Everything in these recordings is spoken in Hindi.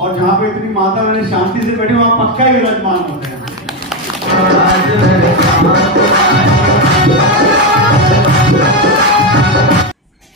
और जहाँ पे इतनी माता रानी शांति से बैठे, वहाँ पक्का ही विराजमान होते हैं।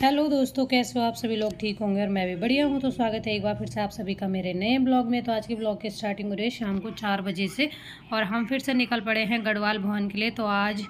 हेलो दोस्तों, कैसे हो आप सभी लोग? ठीक होंगे और मैं भी बढ़िया हूँ तो स्वागत है एक बार फिर से आप सभी का मेरे नए ब्लॉग में। तो आज के ब्लॉग की स्टार्टिंग हो रही है शाम को चार बजे से, और हम फिर से निकल पड़े हैं गढ़वाल भवन के लिए। तो आज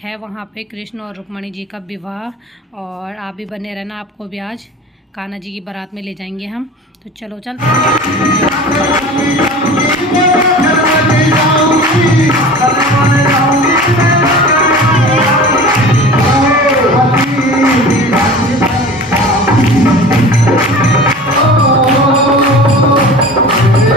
है वहाँ पे कृष्ण और रुक्मणी जी का विवाह, और आप भी बने रहना, आपको भी आज। कान्हा जी की बारात में ले जाएँगे हम। तो चलो चलते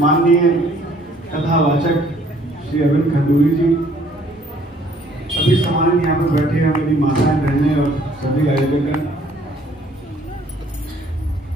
माननीय कथावाचक श्री अरविंद खंडूरी जी। सभी सम्मानित यहाँ पर बैठे हैं, मेरी माताएँ, बहनें और सभी आयोजक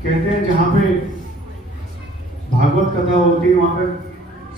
कहते हैं जहाँ पे भागवत कथा होती है, वहाँ पे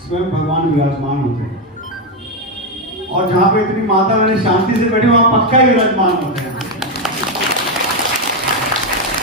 स्वयं भगवान विराजमान होते हैं। और जहाँ पे इतनी माता रानी शांति से बैठे, वहाँ पक्का ही विराजमान होते हैं।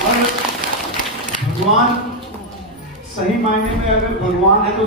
और भगवान सही मायने में अगर भगवान है तो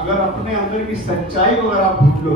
अगर अपने अंदर की सच्चाई को अगर आप ढूंढ लो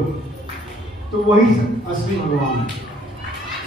तो वही असली भगवान है।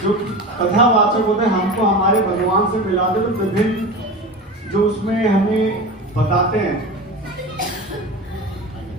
जो कथावाचक होते हैं, हमको हमारे भगवान से मिलाते तो विभिन्न जो उसमें हमें बताते हैं।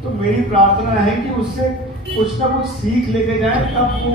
तो मेरी प्रार्थना है कि उससे कुछ ना कुछ सीख लेके जाए, तब वो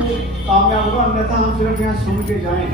कामयाब होगा, अन्यथा हम सिर्फ़ यहाँ सुन के जाए।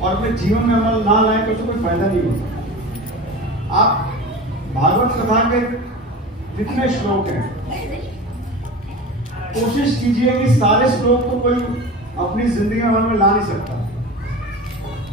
और अपने जीवन में अमल ना लाए तो कोई फ़ायदा नहीं होता आप भागवत कथा के जितने श्लोक हैं, कोशिश कीजिए कि सारे श्लोक तो कोई अपनी ज़िंदगी में में ला नहीं सकता।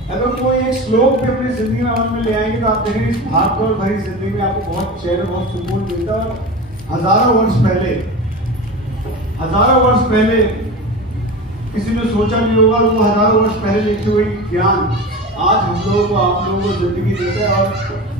अगर कोई एक श्लोक भी अपनी ज़िंदगी में में ले आएँगे तो आप देखेंगे इस भागदौड़ भरी ज़िंदगी में आपको बहुत चेहरे बहुत सुकून मिलता है। हज़ारों वर्ष पहले, हज़ारों वर्ष पहले किसी ने सोचा नहीं होगा वो हज़ारों वर्ष पहले लिखी हुई ज्ञान आज हम लोगों को आप लोगों को ज़िंदगी देते हैं और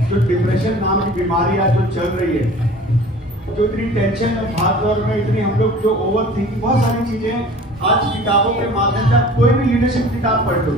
जो डिप्रेशन नाम की बीमारी आज जो चल रही है, जो इतनी टेंशन में भाग दौड़ में इतनी हम लोग जो ओवर थिंक बहुत सारी चीज़ें आज किताबों के माध्यम से आप कोई भी लीडरशिप किताब पढ़ लो।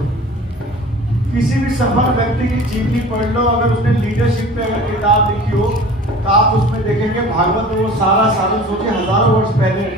किसी भी सफल व्यक्ति की जीवनी पढ़ लो। अगर उसने लीडरशिप पे अगर किताब लिखी हो तो आप उसमें देखेंगे भागवत में वो सारा साधन सोचे हज़ारों वर्ष पहले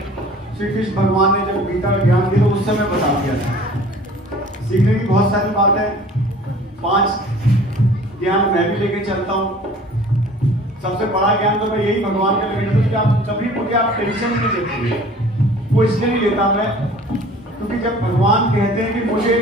श्री कृष्ण भगवान ने जब गीता का ज्ञान दिया, उस समय बता दिया था। सीखने की बहुत सारी बातें पाँच ज्ञान मैं भी लेके चलता हूँ। सबसे बड़ा ज्ञान तो मैं यही भगवान का हूँ कि आप कभी मुझे आप टेंशन नहीं लेते वो इसलिए नहीं लेता मैं क्योंकि जब भगवान कहते हैं कि मुझे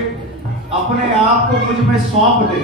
अपने आप को मुझमें सौंप दे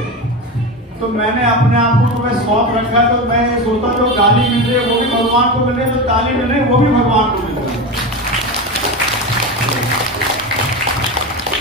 तो मैंने अपने आप को तुम्हें सौंप रखा है, तो मैं ये सोचता हूँ, जो गाली मिल रही है वो भी भगवान को मिल रही है जो ताली मिल रही है वो भी भगवान को मिल। रही है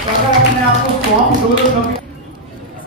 तो अगर अपने आप को सौंप दो तो कभी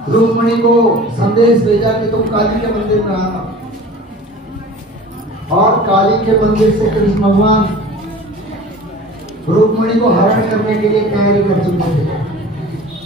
रुक्मणी को संदेश भेजा कि तुम काली के मंदिर में आना और काली के मंदिर से कृष्ण भगवान रुक्मणी को हरण करने के लिए तैयारी कर चुके थे।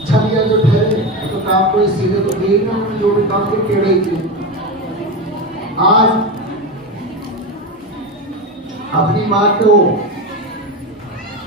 छविया जो ठहरे तो काम को सीधे तो गई ना उन्होंने जो भी काम के टेढ़े ही आज अपनी माँ को,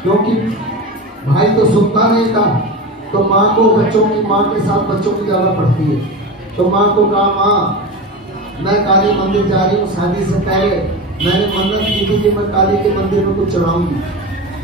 क्योंकि भाई तो सुनता नहीं था तो माँ को बच्चों की, माँ के साथ बच्चों की ज़्यादा पड़ती है। तो माँ को कहा, माँ, मैं काली मंदिर जा रही हूँ, शादी से पहले मैंने मन्नत की थी कि मैं काली के मंदिर में कुछ चढ़ाऊँगी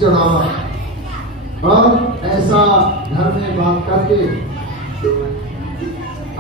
चढ़ावा और ऐसा घर में बात करके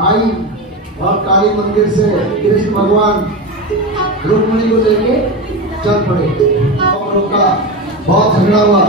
आई और काली मंदिर से कृष्ण भगवान रुक्मणी को लेके चल पड़े। और उनका बहुत झगड़ा हुआ।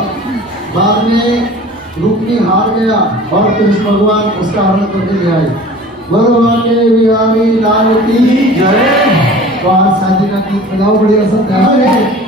बाद में रुक्मी हार गया, और कृष्ण भगवान उसका हरण करके ले आए। भगवान के विहारी लाल की जय। बाहर शादी का गीत बजाओ बढ़िया सब गाना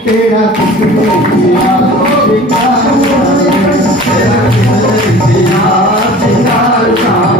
तेरा तेरा तेरा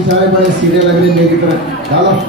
भगवान के बड़े सीधे लग रहे मेरी तरफ़। डालो।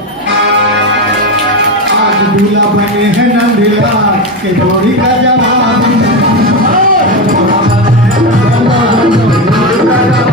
आज दूल्हा बने हैं नंदिला, के बोरी का जवाब।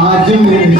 आज मेरे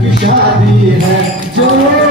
की शादी है जो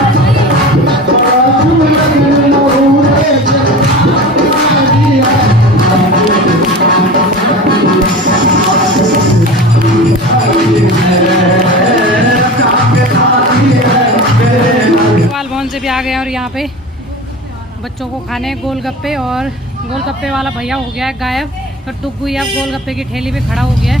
बच्चों को खाने, गोलगप्पे और गोलगप्पे वाला भैया हो गया है गायब। और तो टुक अब गोलगप्पे की ठेली पे खड़ा हो गया है।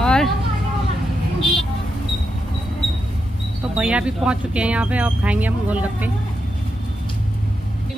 और तो भैया भी पहुँच चुके हैं यहाँ पे, अब खाएँगे हम गोलगप्पे।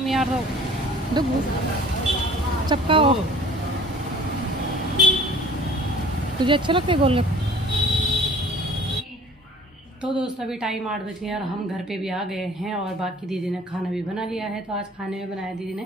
यार सबका हो। तुझे अच्छे लगते हैं गोलगप्पे? तो दोस्तों अभी टाइम आठ बज गए और हम घर पे भी आ गए हैं और बाकी दीदी ने खाना भी बना लिया है। तो आज खाने में बनाया दीदी ने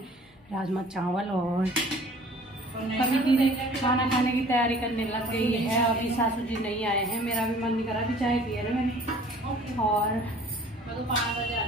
राजमा चावल और कभी दीदी खाना खाने की तैयारी करने लग गई है। अभी सासू जी नहीं आए हैं। मेरा भी मन नहीं करा अभी चाय पिए ना मैंने और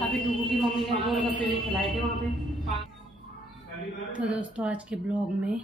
अभी डूबू की मम्मी ने गोलगप्पे भी खिलाए थे वहाँ पे। तो दोस्तों आज के ब्लॉग में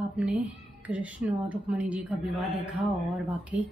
आपने कृष्ण और रुक्मणी जी का विवाह देखा और बाकी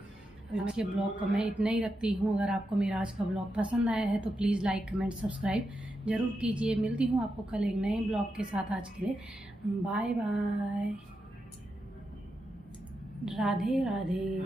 आज के ब्लॉग को मैं इतना ही रखती हूँ। अगर आपको मेरा आज का ब्लॉग पसंद आया है तो प्लीज़ लाइक, कमेंट, सब्सक्राइब ज़रूर कीजिए। मिलती हूँ आपको कल एक नए ब्लॉग के साथ आज के लिए। Bye bye. राधे राधे।